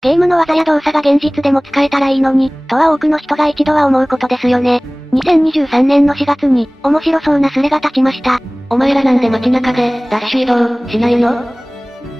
ゲームの技や動作が現実でも使えたらいいのに、とは多くの人が一度は思うことですよね。2023年の4月に、面白そうなスレが立ちました。お前らなんで街中で、ダッシュ移動、しないの？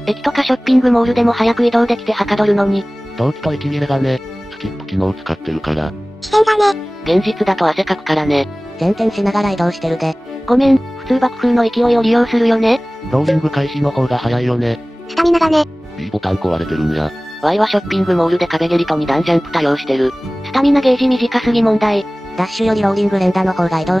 駅とかショッピングモールでも早く移動できてはかどるのに。同期と息切れがね、スキップ機能使ってるから。視線がね。現実だと汗かくからね。前転しながら移動してるで。ごめん、普通爆風の勢いを利用するよね。ローリング開始の方が早いよね。スタミナがね。B ボタン壊れてるんや。Y はショッピングモールで壁蹴りと2段ジャンプ多用してる。スタミナゲージ短すぎ問題。ダッシュよりローリング連打の方が移動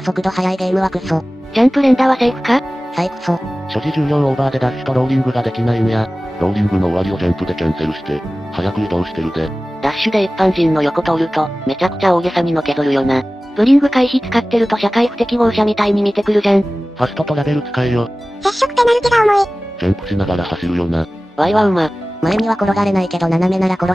速度速いゲームはクソ。ジャンプ連打はセーフか？最クソ。所持重量オーバーでダッシュとローリングができないんや。ローリングの終わりをジャンプでキャンセルして、早く移動してるで。ダッシュで一般人の横通ると、めちゃくちゃ大げさにのけぞるよな。ローリング回避使ってると社会不適合者みたいに見てくるじゃん。ファストトラベル使えよ。接触ペナルティが重い。ジャンプしながら走るよな。Y は馬。前には転がれないけど斜めなら転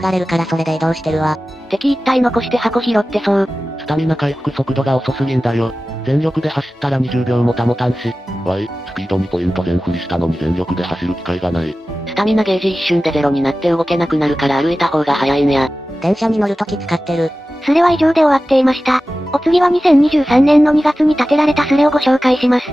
がれるからそれで移動してるわ。敵一体残して箱拾ってそう。スタミナ回復速度が遅すぎんだよ。全力で走ったら20秒も保たんし。Y、スピード2ポイント全振りしたのに全力で走る機会がない。スタミナゲージ一瞬でゼロになって動けなくなるから歩いた方が早いんや。電車に乗るとき使ってる。スレは以上で終わっていました。お次は2023年の2月に建てられたスレをご紹介します。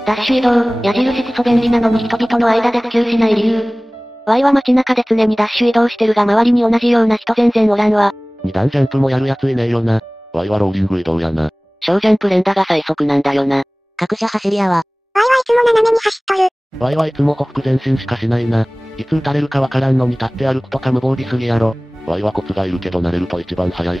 ダッシュ移動、矢印クソ便利なのに人々の間で普及しない理由。Y は街中で常にダッシュ移動してるが周りに同じような人全然おらんわ。二段ジャンプもやるやついねえよな。Y はローリング移動やな。小ジャンプ連打が最速なんだよな。各社走り屋は、Y はいつも斜めに走っとる。Y はいつも歩幅前進しかしないな。いつ撃たれるかわからんのに立って歩くとか無防備すぎやろ。Y はコツがいるけど慣れると一番速い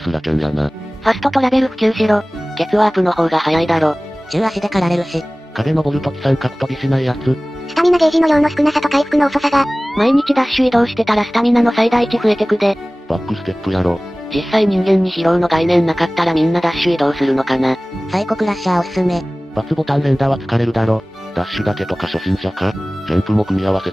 スラキャンやな。ファストトラベル普及しろ。ケツワープの方が早いだろ。中足で狩られるし、壁登るとき三角飛びしないやつ。スタミナゲージの量の少なさと回復の遅さが、毎日ダッシュ移動してたらスタミナの最大値増えてくで。バックステップやろ。実際人間に疲労の概念なかったらみんなダッシュ移動するのかな。サイコクラッシャーおすすめ。バツボタン連打は疲れるだろ。ダッシュだけとか初心者かジャンプも組み合わせ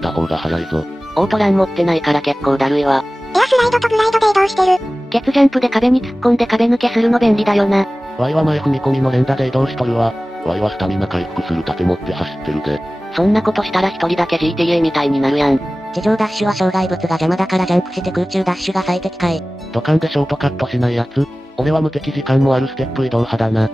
た方が早いぞ。オートラン持ってないから結構だるいわ。エアスライドとグライドで移動してる。ケツジャンプで壁に突っ込んで壁抜けするの便利だよな。Y は前踏み込みの連打で移動しとるわ。Y はスタミナ回復する盾持って走ってるで。そんなことしたら一人だけ GTA みたいになるやん。地上ダッシュは障害物が邪魔だからジャンプして空中ダッシュが最適解。土管でショートカットしないやつ俺は無敵時間もあるステップ移動派だな。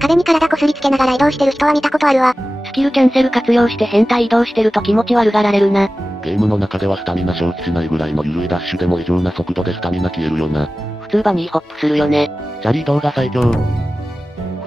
壁に体こすりつけながら移動してる人は見たことあるわ。スキルキャンセル活用して変態移動してると気持ち悪がられるな。ゲームの中ではスタミナ消費しないぐらいの緩いダッシュでも異常な速度でスタミナ消えるよな。普通バニーホップするよね。チャリ移動が最強。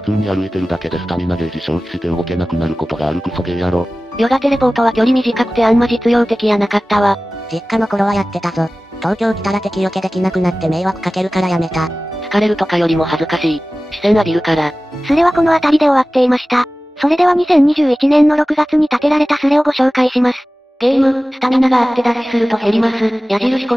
普通に歩いてるだけでスタミナゲージ消費して動けなくなることがあるクソゲーやろ。ヨガテレポートは距離短くてあんま実用的やなかったわ。実家の頃はやってたぞ。東京来たら敵よけできなくなって迷惑かけるからやめた。疲れるとかよりも恥ずかしい。視線浴びるから。スレはこの辺りで終わっていました。それでは2021年の6月に建てられたスレをご紹介します。ゲーム、スタミナがあってダッシュすると減ります。矢印こ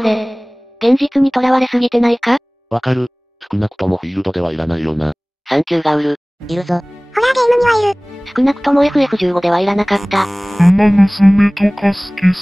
れ。現実にとらわれすぎてないか？わかる。少なくともフィールドではいらないよな。サンキューが売る。いるぞ。ホラーゲームにはいる。少なくとも FF15 ではいらなかった。馬娘とか好き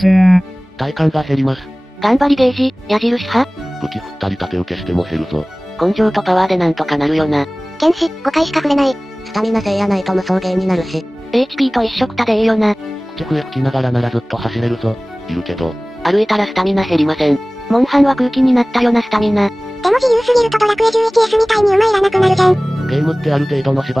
そう。体感が減ります。頑張りゲージ、矢印派武器振ったり盾受けしても減るぞ。根性とパワーでなんとかなるよな。剣士、5回しか触れない。スタミナ制やないと無双ゲーになるし。HP と一色たでええよな。口笛吹きながらならずっと走れるぞ。いるけど、歩いたらスタミナ減りません。モンハンは空気になったよなスタミナ。でも自由すぎるとドラクエ 11S みたいに馬いらなくなるじゃん。ゲームってある程度の縛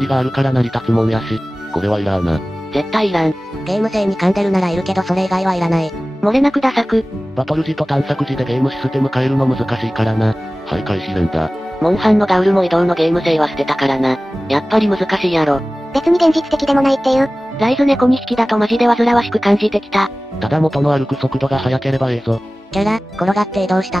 りがあるから成り立つもんやし、これはいらんな。絶対いらん。ゲーム性に噛んでるならいるけどそれ以外はいらない。漏れなくダサく。バトル時と探索時でゲームシステム変えるの難しいからな。徘徊試練だ。モンハンのガウルも移動のゲーム性は捨てたからな。やっぱり難しいやろ。別に現実的でもないっていう。ライズ猫2匹だとマジで煩わしく感じてきた。ただ元の歩く速度が速ければええぞ。キャラ、転がって移動した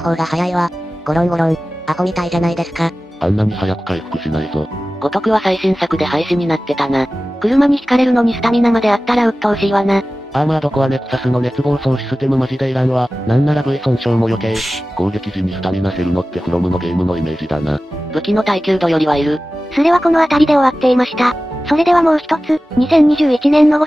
方が早いわ。ゴロンゴロン。アホみたいじゃないですか。あんなに早く回復しないぞ。ごとくは最新作で廃止になってたな。車に引かれるのにスタミナまであったら鬱陶しいわな。アーマードコアネクサスの熱暴走システムマジでいらんわ。なんなら V 損傷も余計。攻撃時にスタミナ減るのってフロムのゲームのイメージだな。武器の耐久度よりはいる。スレはこの辺りで終わっていました。それではもう一つ、2021年の5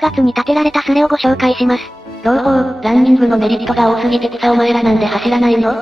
月に建てられたスレをご紹介します。朗報、ランニングのメリットが多すぎて草お前らなんで走らないの？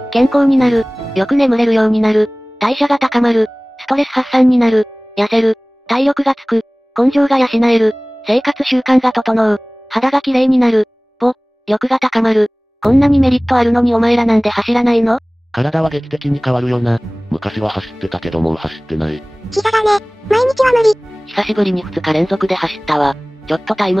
健康になる。よく眠れるようになる。代謝が高まる。ストレス発散になる。痩せる。体力がつく。根性が養える。生活習慣が整う。肌が綺麗になる。ぽ、力が高まる。こんなにメリットあるのにお前らなんで走らないの？体は劇的に変わるよな。昔は走ってたけどもう走ってない。膝がね、毎日は無理。久しぶりに2日連続で走ったわ。ちょっとタイム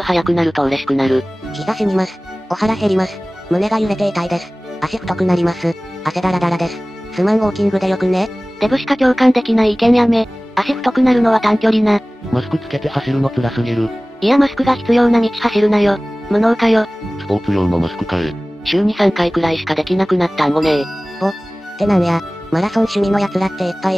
速くなると嬉しくなる。膝死にます。お腹減ります。胸が揺れて痛いです。足太くなります。汗だらだらです。スマンウォーキングでよくね。デブしか共感できない意見やめ。足太くなるのは短距離な。マスクつけて走るの辛すぎる。いやマスクが必要な道走るなよ。無能かよ。スポーツ用のマスク買え。週に3回くらいしかできなくなったんごねえ。ってなんや。マラソン趣味の奴らっていっぱい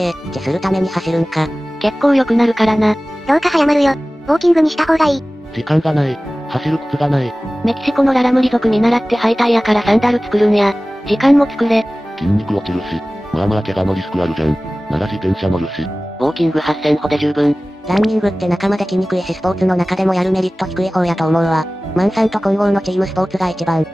エッチするために走るんか。結構良くなるからな。老化早まるよ。ウォーキングにした方がいい。時間がない。走る靴がない。メキシコのララムリ族見習ってハイタイヤからサンダル作るんや。時間も作れ。筋肉落ちるし。まあまあ怪我のリスクあるじゃん。なら自転車乗るし。ウォーキング8000歩で十分。ランニングって仲間できにくいしスポーツの中でもやるメリット低い方やと思うわ。マンさんと混合のチームスポーツが一番。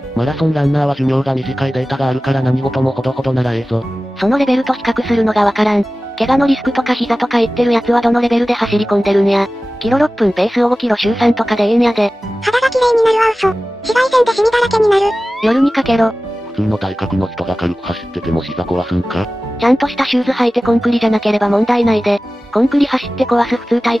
マラソンランナーは寿命が短いデータがあるから何事もほどほどならええぞ。そのレベルと比較するのがわからん。怪我のリスクとか膝とか言ってる奴はどのレベルで走り込んでるんや。キロ6分ペースを5キロ週3とかでええんやで。肌が綺麗になるは嘘。紫外線でシミだらけになる。夜にかけろ。普通の体格の人が軽く走ってても膝壊すんか？ちゃんとしたシューズ履いてコンクリじゃなければ問題ないで。コンクリ走って壊す普通体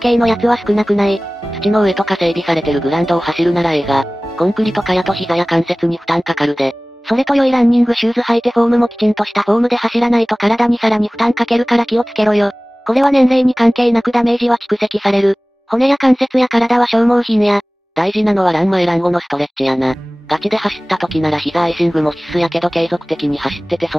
型のやつは少なくない。土の上とか整備されてるグラウンドを走るならええが、コンクリとかやと膝や関節に負担かかるで。それと良いランニングシューズ履いてフォームもきちんとしたフォームで走らないと体にさらに負担かけるから気をつけろよ。これは年齢に関係なくダメージは蓄積される。骨や関節や体は消耗品や。大事なのはラン前ラン後のストレッチやな。ガチで走った時なら膝アイシングも必須やけど継続的に走っててそ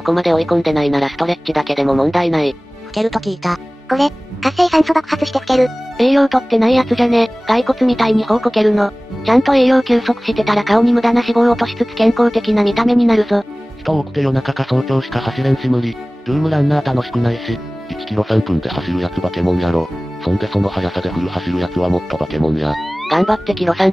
こまで追い込んでないならストレッチだけでも問題ない。老けると聞いた。これ、活性酸素爆発して老ける。栄養とってないやつじゃね。骸骨みたいに頬こけるの。ちゃんと栄養休息してたら顔に無駄な脂肪を落としつつ健康的な見た目になるぞ。人多くて夜中か早朝しか走れんし無理。ルームランナー楽しくないし。1キロ3分で走るやつバケモンやろ。そんでその速さでフル走るやつはもっとバケモンや。頑張ってキロ3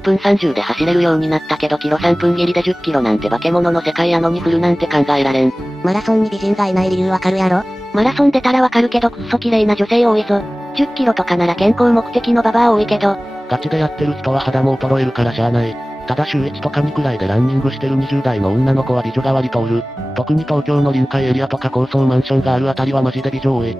分30で走れるようになったけどキロ3分切りで10キロなんて化け物の世界やのにフルなんて考えられん。マラソンに美人がいない理由わかるやろマラソン出たらわかるけどくっそ綺麗な女性多いぞ。10キロとかなら健康目的のババア多いけど、ガチでやってる人は肌も衰えるからしゃあない。ただ週1とか2くらいでランニングしてる20代の女の子は美女が割とおる。特に東京の臨海エリアとか高層マンションがあるあたりはマジで美女多い。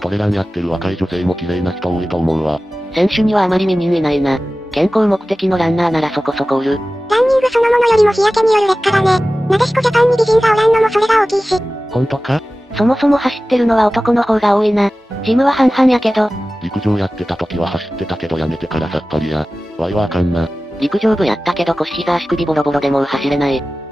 トレランやってる若い女性も綺麗な人多いと思うわ。選手にはあまり見人いないな。健康目的のランナーならそこそこおる。ランニングそのものよりも日焼けによる劣化がね。なでしこジャパンに美人がおらんのもそれが大きいし。ほんとか？そもそも走ってるのは男の方が多いな。ジムは半々やけど、陸上やってた時は走ってたけどやめてからさっぱりや。ワイはあかんな。陸上部やったけど腰膝足首ボロボロでもう走れない。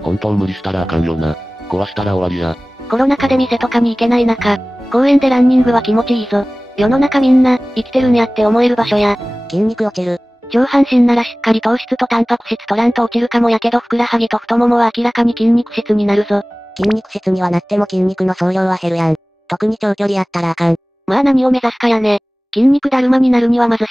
本当無理したらあかんよな。壊したら終わりや。コロナ禍で店とかに行けない中、公園でランニングは気持ちいいぞ。世の中みんな、生きてるんやって思える場所や、筋肉落ちる。上半身ならしっかり糖質とタンパク質取らんと落ちるかもやけどふくらはぎと太ももは明らかに筋肉質になるぞ。筋肉質にはなっても筋肉の総量は減るやん。特に長距離やったらあかん。まあ何を目指すかやね。筋肉だるまになるにはまず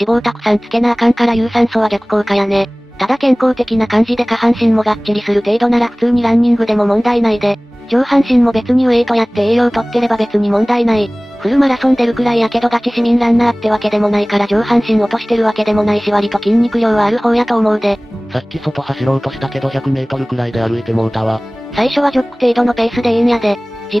脂肪たくさんつけなあかんから有酸素は逆効果やね。ただ健康的な感じで下半身もがっちりする程度なら普通にランニングでも問題ないで。上半身も別にウェイトやって栄養とってれば別に問題ない。フルマラソン出るくらいやけどガチ市民ランナーってわけでもないから上半身落としてるわけでもないし割と筋肉量はある方やと思うで。さっき外走ろうとしたけど100メートルくらいで歩いてもうたわ。最初はジョック程度のペースでいいんやで。自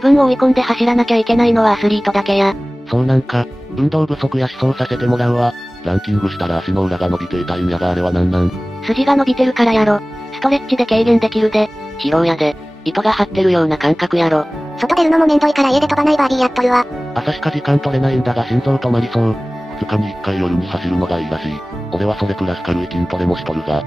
分を追い込んで走らなきゃいけないのはアスリートだけや。そうなんか、運動不足や思想させてもらうわ。ランキングしたら足の裏が伸びて痛いんやがあれはなんなん？筋が伸びてるからやろ。ストレッチで軽減できるで。疲労やで。糸が張ってるような感覚やろ。外出るのもめんどいから家で飛ばないバーディーやっとるわ。朝しか時間取れないんだが心臓止まりそう。2日に1回夜に走るのがいいらしい。俺はそれプラス軽い筋トレもしとるが。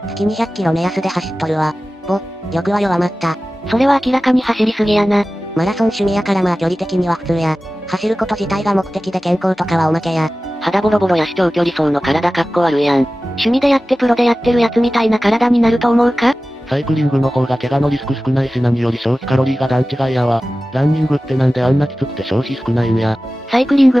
月200キロ目安で走っとるわ。ぼ、欲は弱まった。それは明らかに走りすぎやな。マラソン趣味やからまあ距離的には普通や。走ること自体が目的で健康とかはおまけや。肌ボロボロやし長距離走の体かっこ悪いやん。趣味でやってプロでやってるやつみたいな体になると思うか？サイクリングの方が怪我のリスク少ないし何より消費カロリーが段違いやわ。ランニングってなんであんなきつくて消費少ないんや。サイクリング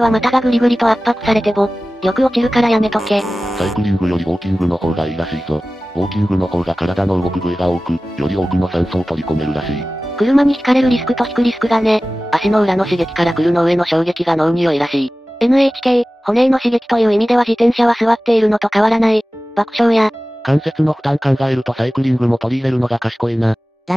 は股がグリグリと圧迫されてぼ、よく落ちるからやめとけ。サイクリングよりウォーキングの方がいいらしいぞ。ウォーキングの方が体の動く部位が多く、より多くの酸素を取り込めるらしい。車にひかれるリスクと引くリスクがね、足の裏の刺激から来るの上の衝撃が脳に良いらしい。NHK、骨への刺激という意味では自転車は座っているのと変わらない。爆笑や、関節の負担考えるとサイクリングも取り入れるのが賢いな。ラ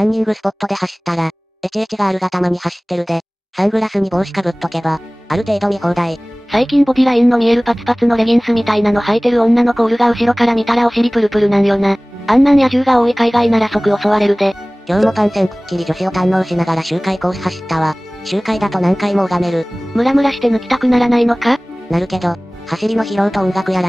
ンニングスポットで走ったら、HH があるがたまに走ってるで。サングラスに帽子かぶっとけば、ある程度見放題。最近ボディラインの見えるパツパツのレギンスみたいなの履いてる女の子おるが後ろから見たらお尻プルプルなんよな。あんなん野獣が多い海外なら即襲われるで。今日もパンセンくっきり女子を堪能しながら周回コース走ったわ。周回だと何回も拝める。ムラムラして抜きたくならないのか？なるけど、走りの疲労と音楽やラ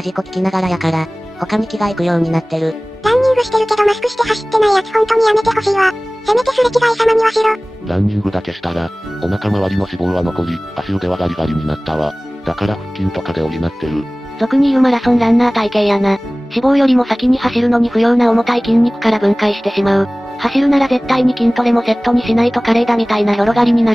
ジコ聞きながらやから、他に気が行くようになってる。ランニングしてるけどマスクして走ってないやつ本当にやめてほしいわ。せめてすれ違い様にはしろ。ランニングだけしたら、お腹周りの脂肪は残り、足腕はガリガリになったわ。だから腹筋とかで補ってる。俗に言うマラソンランナー体型やな。脂肪よりも先に走るのに不要な重たい筋肉から分解してしまう。走るなら絶対に筋トレもセットにしないとカレーだみたいな広がりにな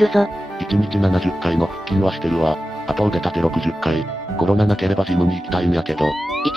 るぞ。1日70回の腹筋はしてるわ。あと腕立て60回。コロナなければジムに行きたいんやけど。1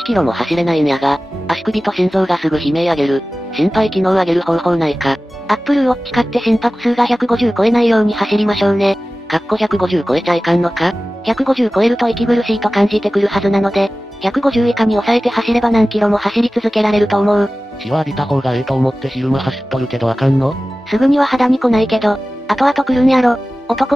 キロも走れないんやが、足首と心臓がすぐ悲鳴上げる。心肺機能上げる方法ないか。アップルウォッチ買って心拍数が150超えないように走りましょうね。かっこ150超えちゃいかんのか ?150 超えると息苦しいと感じてくるはずなので、150以下に抑えて走れば何キロも走り続けられると思う。日は浴びた方がええと思って昼間走っとるけどあかんの？すぐには肌に来ないけど、後々来るんやろ。男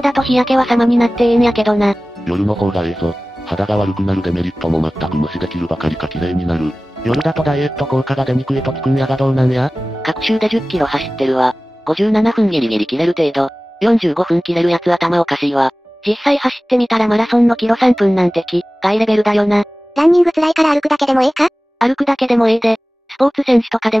だと日焼けは様になってええんやけどな。夜の方がええぞ。肌が悪くなるデメリットも全く無視できるばかりか綺麗になる。夜だとダイエット効果が出にくいと聞くんやがどうなんや？各週で10キロ走ってるわ。57分ギリギリ切れる程度。45分切れるやつ頭おかしいわ。実際走ってみたらマラソンのキロ3分なんて気、外レベルだよな。ランニング辛いから歩くだけでもええか？歩くだけでもええで。スポーツ選手とかで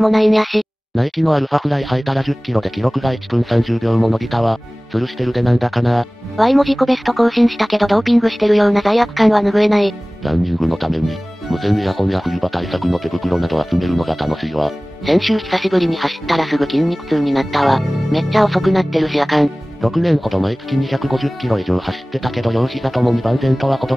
もないんやし。ナイキのアルファフライ履いたら10キロで記録が1分30秒も伸びたわ。ズルしてるでなんだかな。Y も自己ベスト更新したけどドーピングしてるような罪悪感は拭えない。ランニングのために、無線イヤホンや冬場対策の手袋など集めるのが楽しいわ。先週久しぶりに走ったらすぐ筋肉痛になったわ。めっちゃ遅くなってるしあかん。6年ほど毎月250キロ以上走ってたけど両膝ともに万全とは程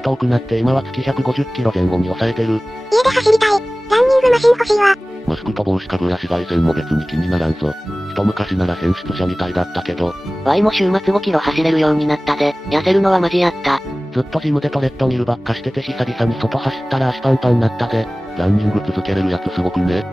遠くなって今は月150キロ前後に抑えてる。家で走りたい。ランニングマシン欲しいわ。マスクと帽子かぶや紫外線も別に気にならんぞ。一昔なら選出者みたいだったけど。Y も週末5キロ走れるようになったで、痩せるのはマジやった。ずっとジムでトレッドミルばっかしてて久々に外走ったら足パンパンなったで。ランニング続けれるやつすごくね。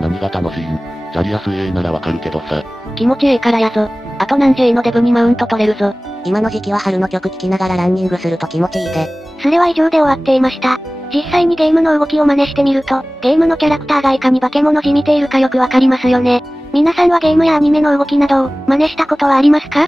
何が楽しいんジャリアス A ならわかるけどさ。気持ちええからやぞ。あと何 J のデブにマウント取れるぞ。今の時期は春の曲聴きながらランニングすると気持ちいいで。それは以上で終わっていました。実際にゲームの動きを真似してみると、ゲームのキャラクターがいかに化け物じみているかよくわかりますよね。皆さんはゲームやアニメの動きなどを真似したことはありますか？